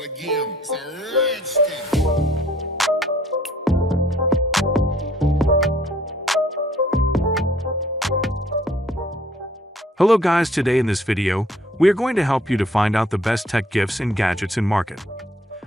start again. It's a. Hello guys, today in this video, we are going to help you to find out the best tech gifts and gadgets in market.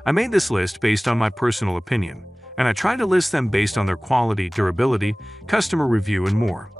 I made this list based on my personal opinion, and I try to list them based on their quality, durability, customer review, and more.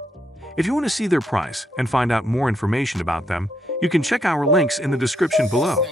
If you want to see their price and find out more information about them, you can check our links in the description below.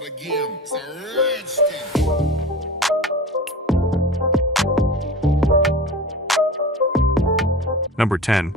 Number 10.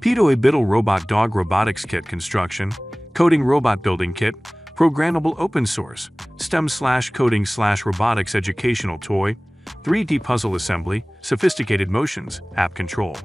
Pito a Bittle Robot Dog Robotics Kit Construction, Coding Robot Building Kit, Programmable Open Source, STEM slash Coding slash Robotics Educational Toy, 3D Puzzle Assembly, Sophisticated Motions, App Control.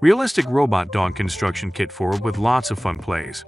Realistic Robot Dog Construction Kit for with lots of fun plays.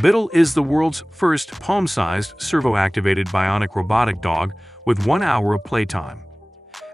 Bittle is the world's first palm-sized, servo-activated bionic robotic dog with one hour of playtime.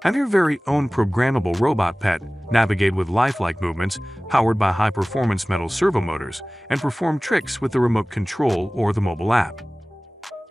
Have your very own programmable robot pet navigate with lifelike movements powered by high-performance metal servo motors and perform tricks with the remote control or the mobile app.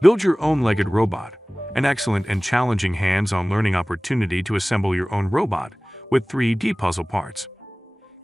Build your own legged robot, an excellent and challenging hands-on learning opportunity to assemble your own robot with 3D puzzle parts.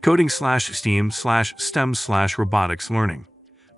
Coding slash STEAM slash STEM slash robotics learning.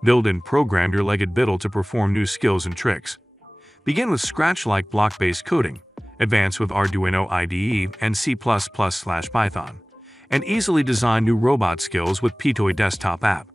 Build and program your legged Bittle to perform new skills and tricks. Begin with Scratch-like block-based coding, advance with Arduino IDE and C++ slash Python, and easily design new robot skills with Petoi desktop app.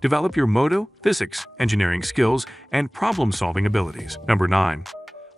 Develop your moto, physics, engineering skills, and problem-solving abilities. Number 9.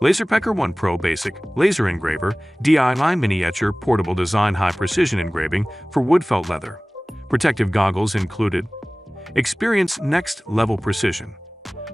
LaserPecker 1 Pro Basic Laser Engraver DIY Miniature Portable Design High Precision Engraving for wood felt leather. Protective goggles included. Experience next-level precision.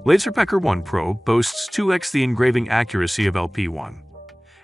LaserPecker 1 Pro boasts 2x the engraving accuracy of LP1.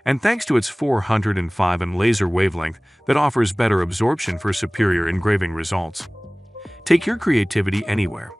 And thanks to its 405 and laser wavelength that offers better absorption for superior engraving results. Take your creativity anywhere.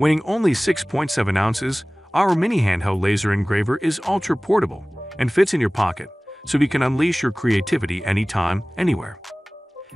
Weighing only 6.7 ounces, our mini handheld laser engraver is ultra portable and fits in your pocket, so you can unleash your creativity anytime, anywhere.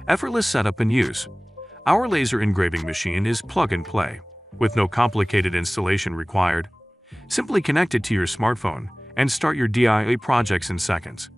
Effortless setup and use. Our laser engraving machine is plug and play, with no complicated installation required. Simply connect it to your smartphone and start your DIY projects in seconds.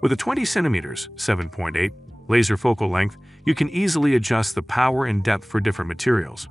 With a 20 cm 7.8 laser focal length, you can easily adjust the power and depth for different materials.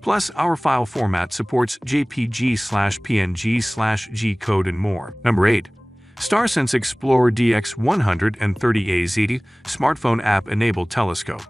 Plus, our file format supports JPG slash PNG slash G code and more. Number 8. StarSense Explorer DX130AZ Smartphone App-Enabled Telescope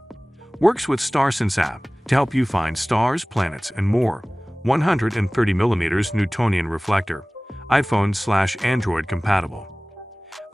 Works with StarSense app to help you find stars, planets, and more. 130mm Newtonian reflector. iPhone slash Android compatible.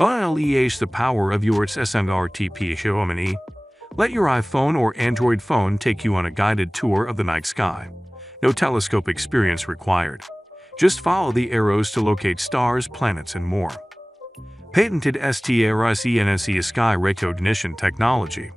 Unleash the power of your SMRTP Xiaomi. Let your iPhone or Android phone take you on a guided tour of the night sky. No telescope experience required. Just follow the arrows to locate stars, planets, and more. Patented StarSense sky recognition technology.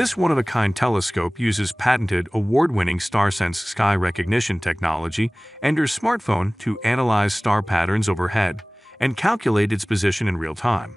This one-of-a-kind telescope uses patented, award-winning StarSense sky recognition technology and your smartphone to analyze star patterns overhead and calculate its position in real time.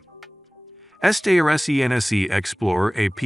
StarSense Explorer AP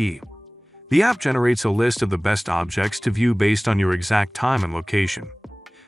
The app generates a list of the best objects to view based on your exact time and location.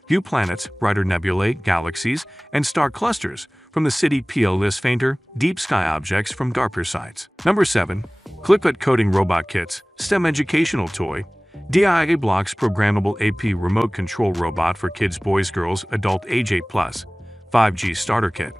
View planets, brighter nebulae, galaxies, and star clusters from the city PL list fainter, deep sky objects from darker sites. Number 7. ClicBot Coding Robot Kits STEM Educational Toy DIA Blocks Programmable AP Remote Control Robot for Kids Boys Girls Adult Age 8 Plus 5G Starter Kit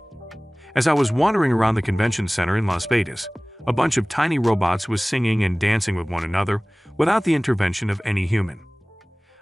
As I was wandering around the convention center in Las Vegas, a bunch of tiny robots was singing and dancing with one another without the intervention of any human.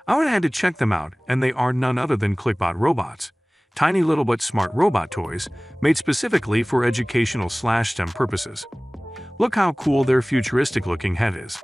I went ahead to check them out, and they are none other than ClicBot robots, tiny little but smart robot toys made specifically for educational slash STEM purposes. Look how cool their futuristic-looking head is.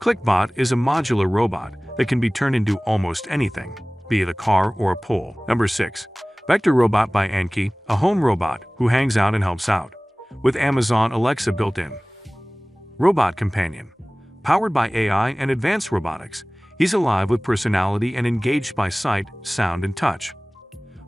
ClicBot is a modular robot that can be turned into almost anything, be it a car or a pole. Number 6. Vector Robot by Anki, a home robot who hangs out and helps out, with Amazon Alexa built in. Robot Companion. Powered by AI and advanced robotics, he's alive with personality and engaged by sight, sound, and touch.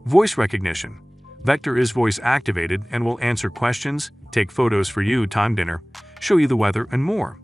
Voice recognition. Vector is voice activated and will answer questions, take photos for you, time dinner, show you the weather, and more.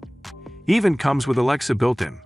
Even comes with Alexa built in.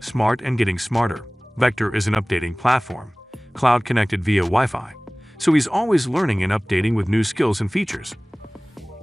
Smart and getting smarter. Vector is an updating platform, cloud connected via Wi Fi. so he's always learning and updating with new skills and features.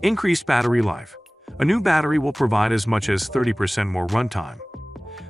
Increased battery life. A new battery will provide as much as 30% more runtime.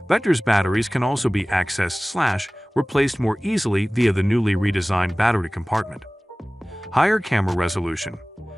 Vector's batteries can also be accessed slash replaced more easily via the newly redesigned battery compartment. Higher camera resolution.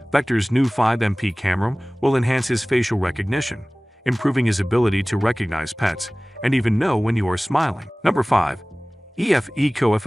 Vector's new 5MP camera will enhance his facial recognition, improving his ability to recognize pets and even know when you are smiling. Number 5. EF Eco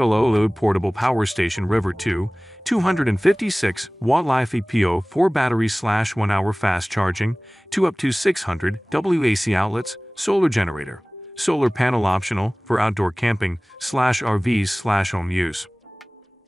Portable Power Station River 2 256 watt LiFePO4 battery slash 1 hour fast charging, 2 up to 600 WAC outlets, solar generator, solar panel optional for outdoor camping slash RVs slash home use.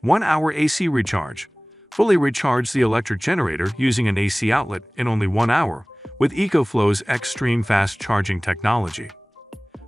1 hour AC recharge. Fully recharge the electric generator using an AC outlet in only 1 hour with EcoFlow's extreme fast charging technology.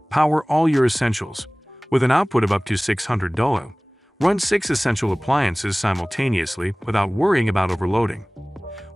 Power all your essentials with an output of up to 600 dolo. Run six essential appliances simultaneously without worrying about overloading.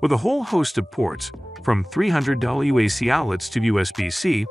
With a whole host of ports, from 300 WAC outlets to USB-C,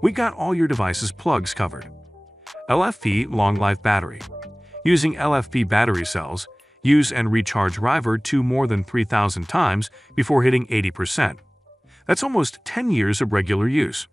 we got all your device's plugs covered. LFP Long Life Battery Using LFP battery cells, use and recharge River 2 more than 3,000 times before hitting 80%. That's almost 10 years of regular use.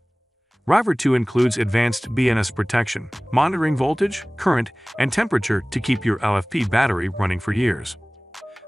River 2 includes advanced BMS protection, monitoring voltage, current, and temperature to keep your LFP battery running for years.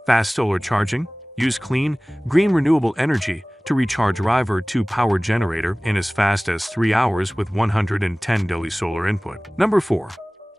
Fast solar charging, use clean, green renewable energy to recharge River 2 power generator in as fast as 3 hours with 110 daily solar input. Number 4.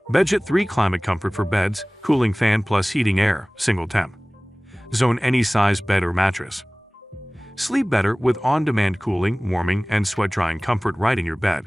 Bedjet 3 Climate Comfort for Beds, Cooling Fan plus Heating Air, Single Temp. Zone any size bed or mattress. Sleep better with on-demand cooling, warming, and sweat-drying comfort right in your bed.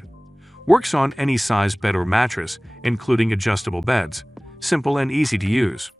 Works on any size bed or mattress, including adjustable beds. Simple and easy to use.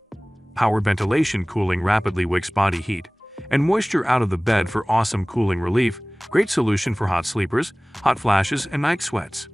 Power ventilation cooling rapidly wicks body heat. And moisture out of the bed for awesome cooling relief. Great solution for hot sleepers, hot flashes, and night sweats.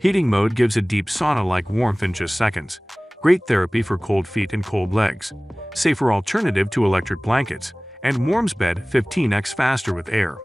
Heating mode gives a deep sauna-like warmth in just seconds. Great therapy for cold feet and cold legs. Safer alternative to electric blankets and warms bed 15x faster with air.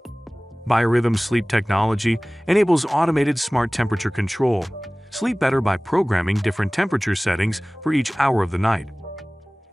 Biorhythm sleep technology enables automated smart temperature control. Sleep better by programming different temperature settings for each hour of the night.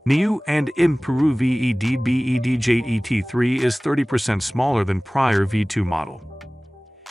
NIU and Imperu VEDBEDJET3 is 30% smaller than prior V2 model.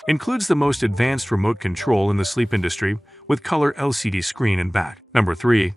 Includes the most advanced remote control in the sleep industry with color LCD screen and back. Number 3.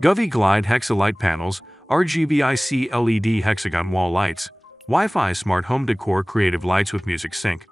Govee Glide Hexa Light Panels RGBIC LED hexagon wall lights, Wi-Fi smart home decor creative lights with music sync.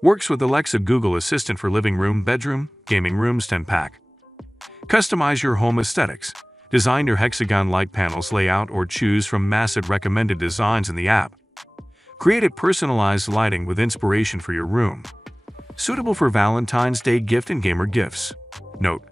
Works with Alexa Google Assistant for living room, bedroom, gaming rooms 10-pack. Customize your home aesthetics. Design your hexagon light panels layout or choose from massive recommended designs in the app. Create a personalized lighting with inspiration for your room. Suitable for Valentine's Day gift and gamer gifts. Note,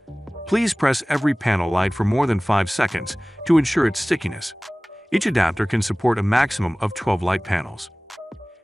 Please press every panel light for more than 5 seconds to ensure its stickiness. Each adapter can support a maximum of 12 light panels.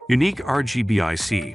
Unique RGBIC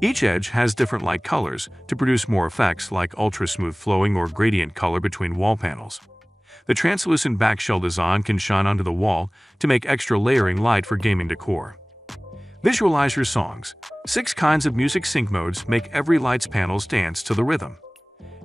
Each edge has different light colors to produce more effects like ultra-smooth flowing or gradient color between wall panels. The translucent backshell design can shine onto the wall to make extra layering light for gaming decor. Visualize your songs. Six kinds of music sync modes make every light's panels dance to the rhythm.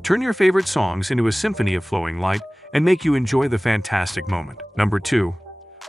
Turn your favorite songs into a symphony of flowing light and make you enjoy the fantastic moment. Number 2.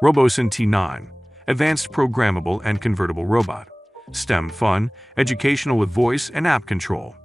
Robosen T9 Advanced Programmable and Convertible Robot STEM Fun, Educational with Voice and App Control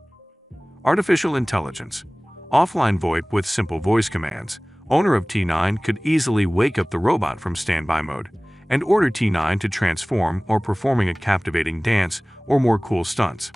Artificial Intelligence Offline VoIP with simple voice commands. Owner of T9 could easily wake up the robot from standby mode and order T9 to transform or performing a captivating dance or more cool stunts.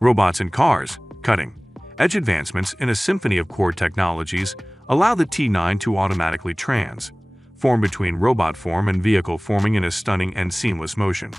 Robots and cars, cutting, Edge advancements in a symphony of core technologies allow the T9 to automatically trans, form between robot form and vehicle forming in a stunning and seamless motion.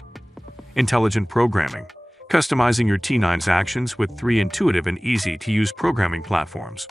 Intelligent programming, customizing your T9's actions with three intuitive and easy-to-use programming platforms.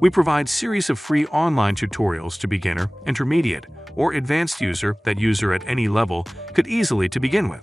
We provide series of free online tutorials to beginner, intermediate, or advanced user that user at any level could easily to begin with.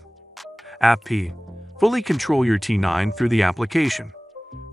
App P. Fully control your T9 through the application.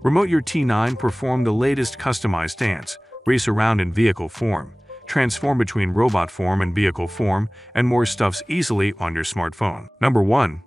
Remote your T9 perform the latest customized dance, race around in vehicle form, transform between robot form and vehicle form, and more stuffs easily on your smartphone. Number 1.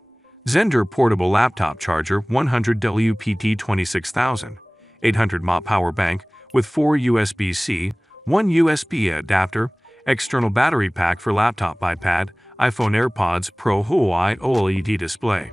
Zendure Portable Laptop Charger 100 WPT 26000 800 mAh power bank with 4 USB-C, 1 USB-A adapter, External battery pack for laptop iPad, iPhone AirPods Pro Huawei OLED display.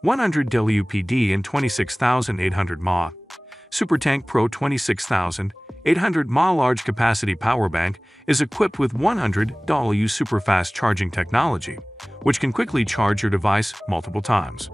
100 WPD and 26,800 mAh. SuperTank Pro 26,800 mAh large capacity power bank is equipped with 100 W superfast charging technology, which can quickly charge your device multiple times.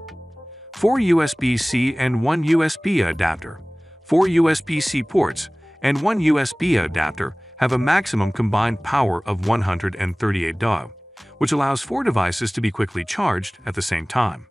4 USB-C and 1 USB-A adapter. 4 USB-C ports and 1 USB adapter have a maximum combined power of 138 dW, which allows four devices to be quickly charged at the same time.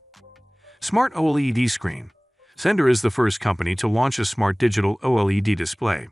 Smart OLED Screen Zendure is the first company to launch a smart digital OLED display,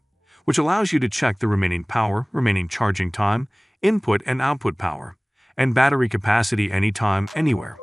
which allows you to check the remaining power, remaining charging time, input and output power, and battery capacity anytime, anywhere.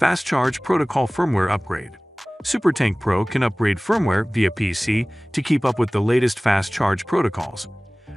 Fast Charge Protocol Firmware Upgrade SuperTank Pro can upgrade firmware via PC to keep up with the latest fast charge protocols.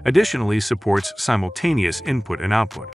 Additionally supports simultaneous input and output.